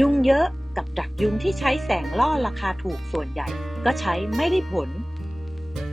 ยุงเยอะกับดักยุงที่ใช้แสงล่อราคาถูกส่วนใหญ่ ก็ใช้ไม่ได้ผล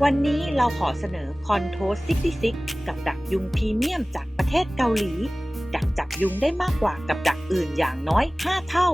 วันนี้เราขอเสนอ Control 66 กับดักยุงพรีเมียมจากประเทศเกาหลี ดักจับยุงได้มากกว่ากับดักอื่นอย่างน้อย 5 เท่า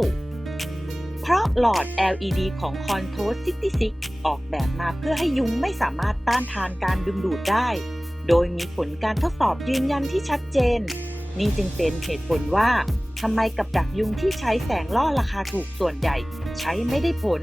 เพราะหลอด LED ของ Control 66 ออกแบบมาเพื่อให้ยุงไม่สามารถต้านทานการดึงดูดได้ โดยมีผลการทดสอบยืนยันที่ชัดเจน นี่จึงเป็นเหตุผลว่า ทำไมกับดักยุงที่ใช้แสงล่อราคาถูกส่วนใหญ่ ใช้ไม่ได้ผล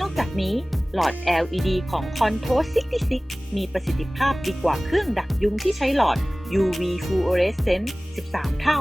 นอกจากนี้หลอด LED ของ Control 66 มีประสิทธิภาพดีกว่าเครื่องดักยุงที่ใช้หลอด UV Fluorescent 13 เท่า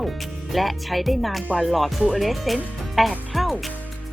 และใช้ได้นานกว่าหลอด Fluorescent 8 เท่า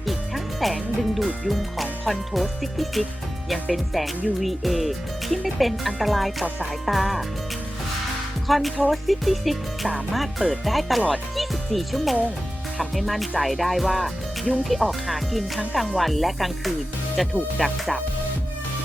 อีกทั้งแสงดึงดูดยุงของ Control 66 ยังเป็นแสง UVA ที่ไม่เป็นอันตรายต่อสายตา Control 66 สามารถเปิดได้ตลอด 24 ชั่วโมง ทำให้มั่นใจได้ว่า ยุงที่ออกหากินทั้งกลางวันและกลางคืนจะถูกดักจับ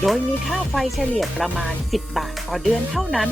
โดยมีค่าไฟเฉลี่ยประมาณ 10 บาทต่อเดือนเท่านั้น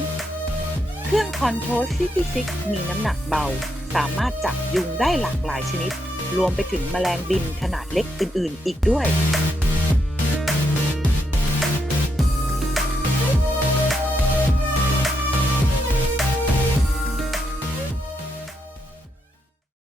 เครื่อง Control 66 มีน้ำหนักเบา สามารถจับยุงได้หลากหลายชนิด รวมไปถึงแมลงบินขนาดเล็กอื่น ๆ อีกด้วย